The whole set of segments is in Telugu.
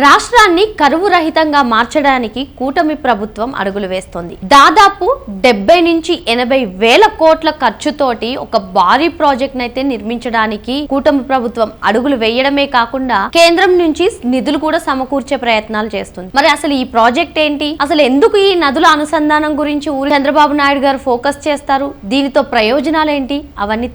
రాష్ట్రాన్ని కరువు రహితంగా మార్చడానికి కూటమి ప్రభుత్వం అడుగులు వేస్తోంది. దాదాపు డెబ్బై నుంచి ఎనభై వేల కోట్ల ఖర్చుతోటి ఒక భారీ ప్రాజెక్ట్ అయితే నిర్మించడానికి కూటమి ప్రభుత్వం అడుగులు వేయడమే కాకుండా కేంద్రం నుంచి నిధులు కూడా సమకూర్చే ప్రయత్నాలు చేస్తుంది. మరి అసలు ఈ ప్రాజెక్ట్ ఏంటి? అసలు ఎందుకు ఈ నదుల అనుసంధానం గురించి ఊరి చంద్రబాబు నాయుడు గారు ఫోకస్ చేస్తారు? దీనితో ప్రయోజనాలు ఏంటి? అవన్నీ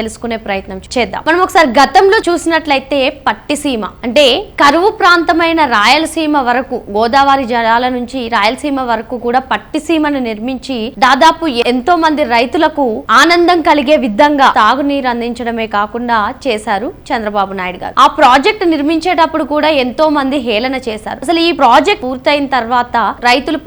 తెలుసుకునే ప్రయత్నం చేద్దాం. మనం ఒకసారి గతంలో చూసినట్లయితే పట్టిసీమ అంటే కరువు ప్రాంతమైన రాయలసీమ వరకు గోదావరి జలాల నుంచి రాయలసీమ వరకు కూడా పట్టిసీమను నిర్మించి దాదాపు ఎంతో మంది రైతులకు ఆనందం కలిగే విధంగా తాగునీరు అందించడమే కాకుండా చేశారు చంద్రబాబు నాయుడు గారు. ఆ ప్రాజెక్ట్ నిర్మించేటప్పుడు కూడా ఎంతో మంది హేళన చేశారు. అసలు ఈ ప్రాజెక్ట్ పూర్తయిన తర్వాత రైతులు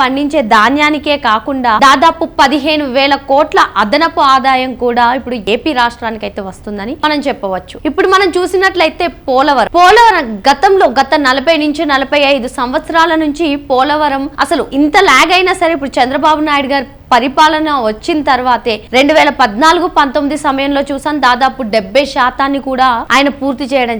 పండించే ధాన్యానికే కాకుండా దాదాపు పదిహేను వేల కోట్ల అదనపు ఆదాయం కూడా ఇప్పుడు ఏపీ రాష్ట్రానికి అయితే వస్తుందని మనం చెప్పవచ్చు. ఇప్పుడు మనం చూసినట్లయితే పోలవరం. పోలవరం గతంలో గత నలభై నుంచి నలభై ఐదు సంవత్సరాల నుంచి పోలవరం అసలు ఇంత లాగ్ అయినా సరే ఇప్పుడు చంద్రబాబు నాయుడు గారు పరిపాలన వచ్చిన తర్వాతే రెండు వేల పద్నాలుగు పంతొమ్మిది సమయంలో చూసాం దాదాపు డెబ్బై శాతాన్ని కూడా ఆయన పూర్తి చేయడం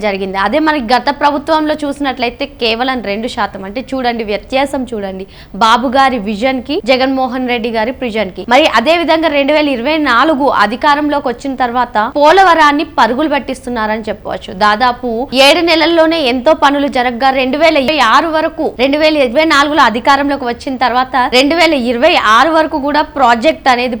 జరిగింది. అదే మనకి గత ప్రభుత్వంలో చూసినట్లయితే కేవలం రెండు శాతం. అంటే చూడండి వ్యత్యాసం చూడండి. బాబు గారి విజన్కి జగన్మోహన్ రెడ్డి గారి ప్రిజన్కి మరి అదే విధంగా రెండు వేల ఇరవై నాలుగు అధికారంలోకి వచ్చిన తర్వాత పోలవరాన్ని పరుగులు పెట్టిస్తున్నారని చెప్పవచ్చు. దాదాపు ఏడు నెలల్లోనే ఎంతో పనులు జరగగా రెండు వేల ఇరవై ఆరు వరకు రెండు వేల ఇరవై నాలుగులో అధికారంలోకి వచ్చిన తర్వాత రెండు వేల ఇరవై ఆరు వరకు కూడా ప్రాజెక్ట్ అనేది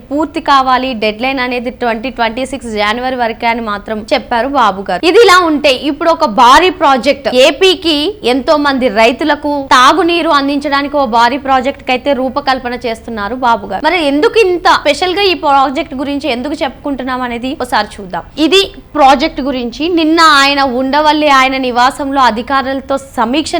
పూర్తి కావాలి. డెడ్ లైన్ అనేది ట్వంటీ ట్వంటీ సిక్స్ జనవరి వరకే అని మాత్రం చెప్పారు బాబు గారు. ఇది ఇలా ఉంటే ఇప్పుడు ఒక భారీ ప్రాజెక్ట్ ఏపీకి ఎంతో మంది రైతులకు తాగునీరు అందించడానికి ఓ భారీ ప్రాజెక్ట్ కైతే అయితే రూపకల్పన చేస్తున్నారు బాబు గారు. మరి ఎందుకు ఇంత స్పెషల్గా ఈ ప్రాజెక్ట్ గురించి ఎందుకు చెప్పుకుంటున్నాం అనేది ఒకసారి చూద్దాం. ఇది ప్రాజెక్ట్ గురించి నిన్న ఆయన ఉండవల్లి ఆయన నివాసంలో అధికారులతో సమీక్ష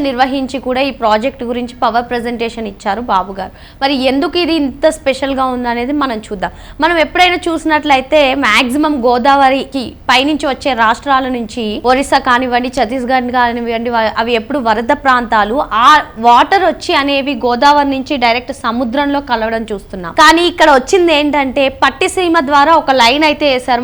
నిర్వహించి కూడా ఈ ప్రాజెక్ట్ గురించి పవర్ ప్రెజెంటేషన్ ఇచ్చారు బాబు గారు. మరి ఎందుకు ఇది ఇంత స్పెషల్ గా ఉందనేది మనం చూద్దాం. మనం ఎప్పుడైనా చూసినట్లయితే మాక్సిమం గోదావరికి పైనుంచి వచ్చే రాష్ట్రాల నుంచి ఒరిస్సా కానివ్వండి ఛత్తీస్గఢ్ కానివ్వండి అవి ఎప్పుడు వరద ప్రాంతాలు ఆ వాటర్ వచ్చి అనేవి గోదావరి నుంచి డైరెక్ట్ సముద్రంలో కలవడం చూస్తున్నాం. కానీ ఇక్కడ వచ్చింది ఏంటంటే పట్టిసీమ ద్వారా ఒక లైన్ అయితే వేశారు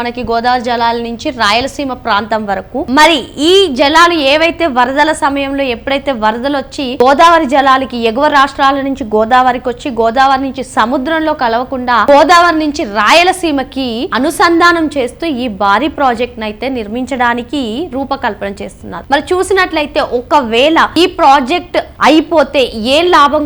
మనకి గోదావరి జలాల నుంచి రాయలసీమ ప్రాంతం వరకు. మరి ఈ జలాలు ఏవైతే వరదల సమయంలో ఎప్పుడైతే వరదలు వచ్చి గోదావరి జలాలకి ఎగువ రాష్ట్రాల నుంచి గోదావరికి వచ్చి గోదావరి నుంచి సముద్రంలో కలవకుండా గోదావరి నుంచి రాయలసీమకి అనుసంధానం చేస్తూ ఈ భారీ ప్రాజెక్ట్ అయితే నిర్మించడానికి రూపకల్పన చేస్తున్నారు. మరి చూసినట్లయితే ఒకవేళ ఈ ప్రాజెక్ట్ అయిపోతే ఏ లాభం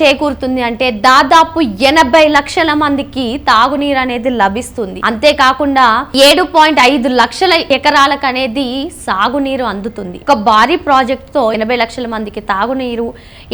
చేకూరుతుంది అంటే దాదాపు ఎనభై లక్షల మందికి తాగునీరు అనేది లభిస్తుంది. అంతేకాకుండా ఏడు పాయింట్ ఐదు లక్షల ఎకరాలకు అనేది సాగునీరు అందుతుంది. ఒక భారీ ప్రాజెక్ట్తో ఎనభై లక్షల మందికి తాగునీరు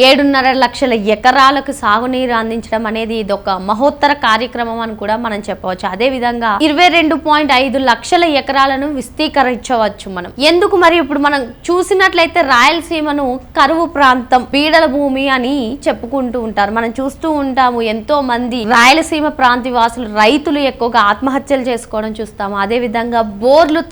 ఏడున్నర లక్షల ఎకరాలకు సాగునీరు అందించడం అనేది ఇది ఒక మహోత్తర కార్యక్రమం అని కూడా మనం చెప్పవచ్చు. అదే విధంగా ఇరవై రెండు పాయింట్ ఐదు లక్షల ఎకరాలను విస్తీకరించవచ్చు మనం. ఎందుకు మరి ఇప్పుడు మనం చూసినట్లయితే రాయలసీమను కరువు ప్రాంతం పీడల భూమి అని చెప్పుకుంటూ ఉంటారు. మనం చూస్తూ ఉంటాము ఎంతో మంది రాయలసీమ ప్రాంతి వాసులు రైతులు ఎక్కువగా ఆత్మహత్యలు చేసుకోవడం చూస్తాము. అదే విధంగా బోర్లు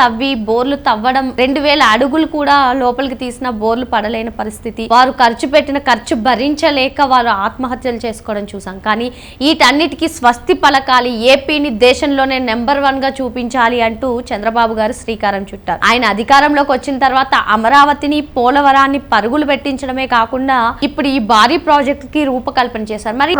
తవ్వి బోర్లు తవ్వడం రెండు వేల అడుగులు కూడా లోపలికి తీసిన బోర్లు పడలేని పరిస్థితి. వారు ఖర్చు పెట్టిన ఖర్చు భరించలేక వారు ఆత్మహత్యలు చేసుకోవడం చూసాం. కానీ వీటన్నిటికీ స్వస్తి పలకాలి ఏపీని దేశంలోనే నెంబర్ వన్గా చూపించాలి అంటూ చంద్రబాబు గారు శ్రీకారం చుట్టారు. ఆయన అధికారంలోకి వచ్చిన తర్వాత అమరావతిని పోలవరాన్ని పరుగులు పెట్టించడమే కాకుండా ఇప్పుడు ఈ భారీ ప్రాజెక్ట్కి రూపకల్పన చేశారు. మరి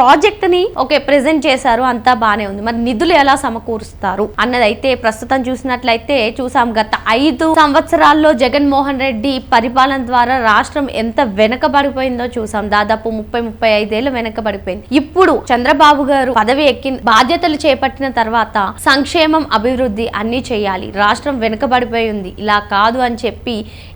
ప్రాజెక్ట్ని ఓకే ప్రెజెంట్ చేశారు అంతా బానే ఉంది. మరి నిధులు ఎలా సమకూరుస్తారు అన్నదైతే ప్రస్తుతం చూసినట్లయితే చూసాం గత ఐదు సంవత్సరాల్లో జగన్మోహన్ రెడ్డి పరిపాలన ద్వారా రాష్ట్రం ఎంత వెనకబడిపోయిందో చూసాం. దాదాపు ముప్పై ముప్పై ఐదేళ్ళు వెనకబడిపోయింది. ఇప్పుడు చంద్రబాబు గారు పదవి ఎక్కి బాధ్యతలు చేపట్టిన తర్వాత సంక్షేమం అభివృద్ధి అన్ని చేయాలి. రాష్ట్రం వెనుకబడిపోయి ఉంది ఇలా కాదు అని చెప్పి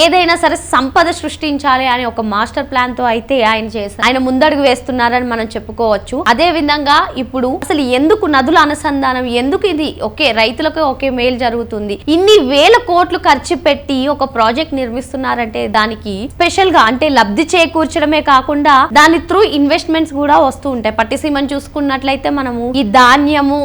ఏదైనా సరే సంపద సృష్టించాలి అని ఒక మాస్టర్ ప్లాన్తో అయితే ఆయన చేశారు ఆయన ముందడుగు వేస్తున్నారని మనం చెప్పుకోవచ్చు. అదే విధంగా ఇప్పుడు అసలు ఎందుకు నదుల అనుసంధానం ఎందుకు ఇది ఒకే రైతులకు ఒకే మేలు జరుగుతుంది? ఇన్ని వేల కోట్లు ఖర్చు పెట్టి ఒక ప్రాజెక్ట్ నిర్మిస్తున్నారంటే దానికి స్పెషల్గా అంటే లబ్ధి చేకూర్చడమే కాకుండా దాని త్రూ ఇన్వెస్ట్మెంట్స్ కూడా వస్తూ ఉంటాయి. పట్టిసీమని చూసుకున్నట్లయితే మనము ఈ ధాన్యము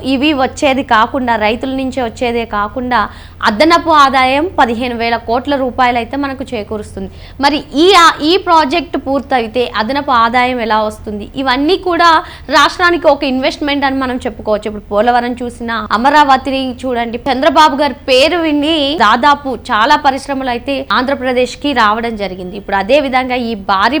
ఇవి వచ్చేది కాకుండా రైతుల నుంచి వచ్చేదే కాకుండా అదనపు ఆదాయం పదిహేను వేల కోట్ల రూపాయలు అయితే మనకు చేకూరుస్తుంది. మరి ఈ ఈ ప్రాజెక్ట్ పూర్తయితే అదనపు ఆదాయం ఎలా వస్తుంది? ఇవన్నీ కూడా రాష్ట్రానికి ఒక ఇన్వెస్ట్మెంట్ అని మనం చెప్పుకోవచ్చు. ఇప్పుడు పోలవరం చూసినా అమరావతిని చూడండి. చంద్రబాబు గారి పేరు విని దాదాపు చాలా పరిశ్రమలు అయితే ఆంధ్రప్రదేశ్కి రావడం జరిగింది. ఇప్పుడు అదే విధంగా ఈ భారీ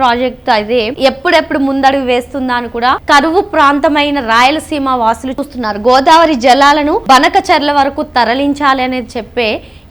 ప్రాజెక్ట్ అయితే ఎప్పుడెప్పుడు ముందడుగు వేస్తుందా అని కూడా కరువు ప్రాంతమైన రాయలసీమ వాసులు చూస్తున్నారు. గోదావరి జలాలను బనకచర్ల వరకు తరలించాలి అనేది చెప్పే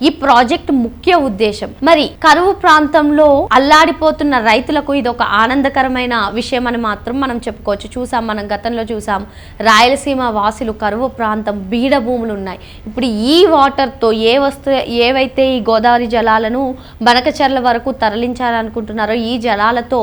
ఈ ప్రాజెక్ట్ ముఖ్య ఉద్దేశం. మరి కరువు ప్రాంతంలో అల్లాడిపోతున్న రైతులకు ఇది ఒక ఆనందకరమైన విషయం అని మాత్రం మనం చెప్పుకోవచ్చు. చూసాం మనం గతంలో చూసాం రాయలసీమ వాసులు కరువు ప్రాంతం బీడ భూములు ఉన్నాయి. ఇప్పుడు ఈ వాటర్తో ఏ వస్తు ఏవైతే ఈ గోదావరి జలాలను బనకచర్ల వరకు తరలించాలనుకుంటున్నారో ఈ జలాలతో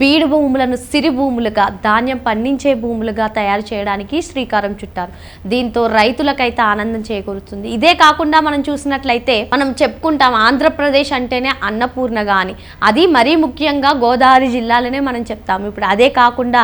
బీడు భూములను సిరి భూములుగా ధాన్యం పండించే భూములుగా తయారు చేయడానికి శ్రీకారం చుట్టారు. దీంతో రైతులకైతే ఆనందం చేకూరుతుంది. ఇదే కాకుండా మనం చూసినట్లయితే మనం చెప్పుకుంటాం ఆంధ్రప్రదేశ్ అంటేనే అన్నపూర్ణగా అని అది మరీ ముఖ్యంగా గోదావరి జిల్లాలోనే మనం చెప్తాం. ఇప్పుడు అదే కాకుండా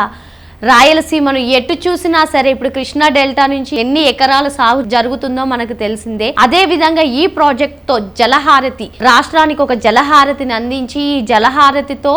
రాయలసీమను ఎటు చూసినా సరే ఇప్పుడు కృష్ణా డెల్టా నుంచి ఎన్ని ఎకరాల సాగు జరుగుతుందో మనకు తెలిసిందే. అదే విధంగా ఈ ప్రాజెక్ట్తో జలహారతి రాష్ట్రానికి ఒక జలహారతిని అందించి ఈ జలహారతితో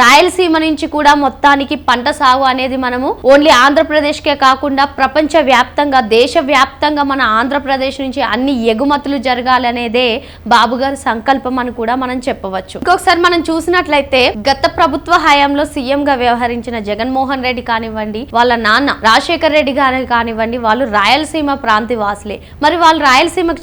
రాయలసీమ నుంచి కూడా మొత్తానికి పంట సాగు అనేది మనము ఓన్లీ ఆంధ్రప్రదేశ్ కే కాకుండా ప్రపంచ వ్యాప్తంగా దేశ వ్యాప్తంగా మన ఆంధ్రప్రదేశ్ నుంచి అన్ని ఎగుమతులు జరగాలనేదే బాబు గారి సంకల్పం అని కూడా మనం చెప్పవచ్చు. ఇంకొకసారి మనం చూసినట్లయితే గత ప్రభుత్వ హయాంలో సీఎం గా వ్యవహరించిన జగన్మోహన్ రెడ్డి కానీ కానివ్వండి వాళ్ళ నాన్న రాజశేఖర్ రెడ్డి గారు కానివ్వండి వాళ్ళు రాయలసీమ ప్రాంతి వాసులే మరి వాళ్ళు రాయలసీమకు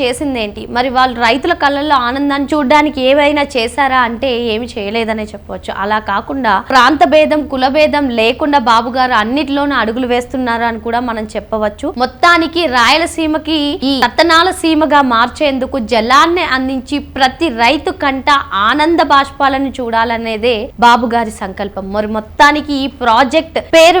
చేసిందేంటి? మరి వాళ్ళు రైతుల కళ్ళల్లో ఆనందాన్ని చూడడానికి ఏవైనా చేశారా అంటే ఏమి చేయలేదనే చెప్పవచ్చు అలా కాకుండా ప్రాంత భేదం కుల భేదం లేకుండా బాబు గారు అన్నిటిలోనూ అడుగులు వేస్తున్నారు అని కూడా మనం చెప్పవచ్చు. మొత్తానికి రాయలసీమకి ఈ రతనాల సీమగా మార్చేందుకు జలాన్ని అందించి ప్రతి రైతు కంట ఆనంద బాష్పాలను చూడాలనేదే బాబు గారి సంకల్పం. మరి మొత్తానికి ఈ ప్రాజెక్ట్ పేరు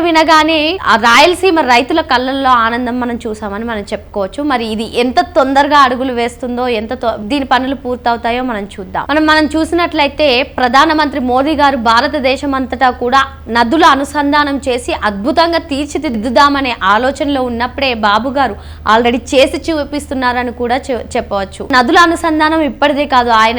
వినగానే ఆ రాయలసీమ రైతుల కళ్ళల్లో ఆనందం మనం చూసామని మనం చెప్పుకోవచ్చు. మరి ఇది ఎంత తొందరగా అడుగులు వేస్తుందో ఎంత తొ- దీని పనులు పూర్తవుతాయో మనం చూద్దాం. మనం మనం చూసినట్లయితే ప్రధానమంత్రి మోదీ గారు భారతదేశం అంతటా కూడా నదుల అనుసంధానం చేసి అద్భుతంగా తీర్చిదిద్దుదామనే ఆలోచనలో ఉన్నప్పుడే బాబు గారు ఆల్రెడీ చేసి చూపిస్తున్నారని కూడా చెప్పవచ్చు. నదుల అనుసంధానం ఇప్పటిదే కాదు ఆయన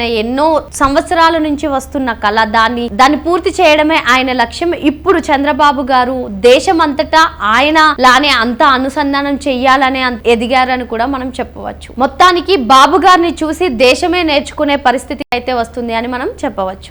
ఎన్నో సంవత్సరాల నుంచి వస్తున్న కళ. దాన్ని దాన్ని పూర్తి చేయడమే ఆయన లక్ష్యం. ఇప్పుడు చంద్రబాబు గారు దేశం అంతటా ఆయన లానే అంత అనుసంధానం చెయ్యాలనే ఎదిగారని కూడా మనం చెప్పవచ్చు. మొత్తానికి బాబు గారిని చూసి దేశమే నేర్చుకునే పరిస్థితి అయితే వస్తుంది అని మనం చెప్పవచ్చు.